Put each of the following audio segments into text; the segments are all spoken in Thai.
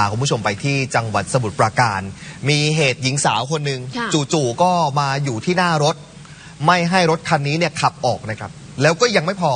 าคุณผู้ชมไปที่จังหวัดสมุทรปราการ มีเหตุหญิงสาวคนหนึ่งค่ะ จู่ๆก็มาอยู่ที่หน้ารถ ไม่ให้รถคันนี้เนี่ยขับออกนะครับ แล้วก็ยังไม่พอ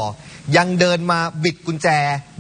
ยังเดินมาบิดกุญแจ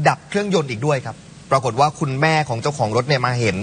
ดับเครื่องยนต์อีกด้วยครับ ปรากฏว่าคุณแม่ของเจ้าของรถเนี่ยมาเห็น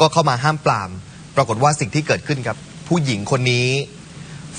ก็เข้ามาห้ามปราม ปรากฏว่าสิ่งที่เกิดขึ้นครับ ผู้หญิงคนนี้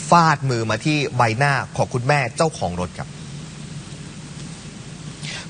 ฟาดมือมาที่ใบหน้าของคุณแม่เจ้าของรถครับ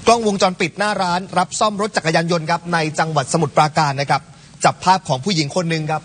กล้องวงจรปิดหน้าร้าน รับซ่อมรถจักรยานยนต์ครับในจังหวัดสมุทรปราการนะครับ จับภาพของผู้หญิงคนหนึ่งครับ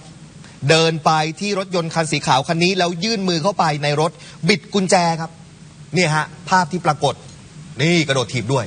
เดินไปที่รถยนต์คันสีขาวคันนี้ แล้วยื่นมือเข้าไปในรถบิดกุญแจครับนี่ฮะภาพที่ปรากฏ นี่กระโดดถีบด้วย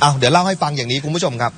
เอาเดี๋ยวเล่าให้ฟังอย่างนี้คุณผู้ชมครับ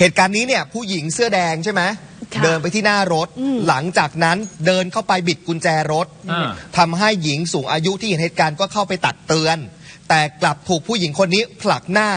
เหตุการณ์นี้เนี่ยผู้หญิงเสื้อแดงใช่ไหม เดินไปที่หน้ารถอืมหลังจากนั้นเดินเข้าไปบิดกุญแจรถอ่า ทำให้หญิงสูงอายุที่เห็นเหตุการณ์ก็เข้าไปตักเตือน แต่กลับถูกผู้หญิงคนนี้ผลักหน้า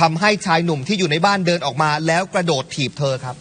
ทำให้ชายหนุ่มที่อยู่ในบ้านเดินออกมา แล้วกระโดดถีบเธอครับ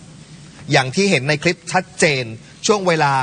อย่างที่เห็นในคลิปชัดเจน ช่วงเวลา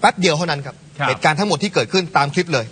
แป๊บเดียวเท่านั้นครับครับ เหตุการณ์ทั้งหมดที่เกิดขึ้นตามคลิปเลย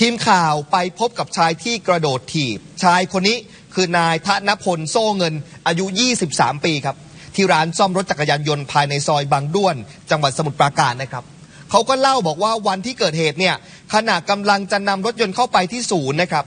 ทีมข่าวไปพบกับชายที่กระโดดถีบ ชายคนนี้คือนายธนพลโซ่เงินอายุ 23 ปีครับ ที่ร้านซ่อมรถจักรยานยนต์ภายในซอยบางด้วน จังหวัดสมุทรปราการนะครับเขาก็เล่าบอกว่าวันที่เกิดเหตุเนี่ยขณะกำลังจะนำรถยนต์เข้าไปที่ศูนย์นะครับ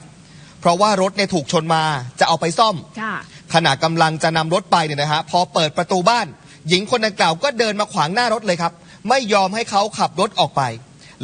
เพราะว่ารถเนี่ยถูกชนมาจะเอาไปซ่อมค่ะขณะกำลังจะนำรถไปเนี่ยนะฮะพอเปิดประตูบ้าน หญิงคนดังกล่าวก็เดินมาขวางหน้ารถเลยครับ ไม่ยอมให้เขาขับรถออกไป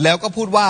แล้วก็พูดว่า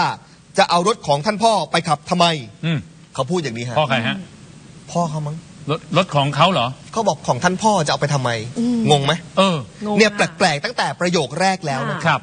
จะเอารถของท่านพ่อไปขับทำไมอืมเขาพูดอย่างนี้ฮะพ่อใครฮะพ่อเขามั้ง รถรถของเขาเหรอ เขาบอกของท่านพ่อจะเอาไปทำไมอืมงงไหมเออ งงเนี่ยอะแปลกๆตั้งแต่ประโยคแรกแล้วนะค่ะครับ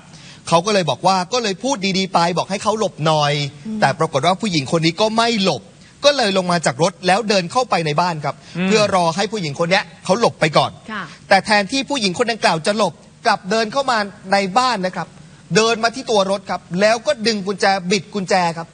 เขาก็เลยบอกว่าก็เลยพูดดีๆไปบอกให้เขาหลบหน่อย แต่ปรากฏว่าผู้หญิงคนนี้ก็ไม่หลบ ก็เลยลงมาจากรถแล้วเดินเข้าไปในบ้านครับ อืม เพื่อรอให้ผู้หญิงคนเนี้ยเขาหลบไปก่อน ค่ะ แต่แทนที่ผู้หญิงคนดังกล่าวจะหลบ กลับเดินเข้ามาในบ้านนะครับ เดินมาที่ตัวรถครับ แล้วก็ดึงกุญแจบิดกุญแจครับ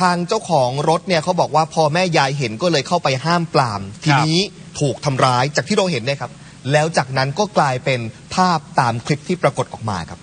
ทางเจ้าของรถเนี่ยเขาบอกว่าพอแม่ยายเห็นก็เลยเข้าไปห้ามปราม ทีนี้ถูกทำร้ายจากที่เราเห็นเนี่ยครับ แล้วจากนั้นก็กลายเป็นภาพตามคลิปที่ปรากฏออกมาครับ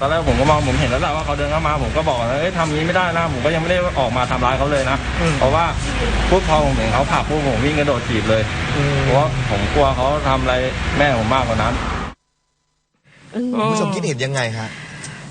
ตอนแรกผมก็มองผมเห็นแล้วแหละว่าเขาเดินเข้ามาผมก็บอกว่าเอ้ยทำอย่างนี้ไม่ได้นะผมก็ยังไม่ได้ออกมาทำร้ายเขาเลยนะเพราะว่าปุ๊บพอผมเห็นเขาผลักปุ๊บผมวิ่งกระโดดถีบเลยเพราะว่าผมกลัวเขาทำอะไรแม่ผมมากกว่านั้นอืมคุณผู้ชมคิดเห็นยังไงฮะ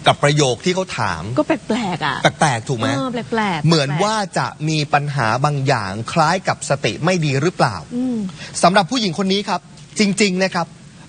กับประโยคที่เขาถาม ก็แปลกๆอะแปลกๆถูกไหมเออแปลกๆเหมือนว่าจะมีปัญหาบางอย่างคล้ายกับสติไม่ดีหรือเปล่าอืมสำหรับผู้หญิงคนนี้ครับ จริง ๆนะครับ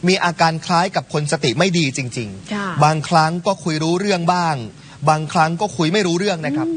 มีอาการคล้ายกับคนสติไม่ดีจริงค่ะๆบางครั้งก็คุยรู้เรื่องบ้าง บางครั้งก็คุยไม่รู้เรื่องนะครับ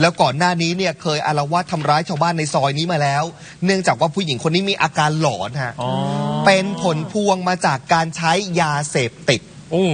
แล้วก่อนหน้านี้เนี่ยเคยอารวาสทำร้ายชาวบ้านในซอยนี้มาแล้ว เนื่องจากว่าผู้หญิงคนนี้มีอาการหลอนฮะอ๋อเป็นผลพวงมาจากการใช้ยาเสพติดโอ้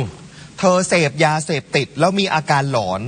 เธอเสพยาเสพติดแล้วมีอาการหลอน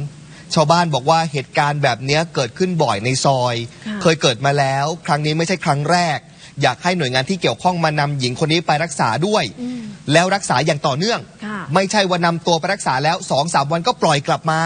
ชาวบ้านบอกว่าเหตุการณ์แบบเนี้ยเกิดขึ้นบ่อยในซอยค่ะเคยเกิดมาแล้ว ครั้งนี้ไม่ใช่ครั้งแรก อยากให้หน่วยงานที่เกี่ยวข้องมานำหญิงคนนี้ไปรักษาด้วยอืมแล้วรักษาอย่างต่อเนื่องค่ะไม่ใช่ว่านำตัวไปรักษาแล้วสองสามวันก็ปล่อยกลับมา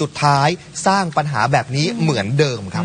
สุดท้ายสร้างปัญหาแบบนี้เหมือนเดิมครับ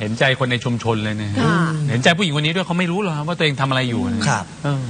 เห็นใจคนในชุมชนเลยเนี่ยค่ะเห็นใจผู้หญิงคนนี้ด้วยเขาไม่รู้หรอกว่าตัวเองทำอะไรอยู่นะครับเออ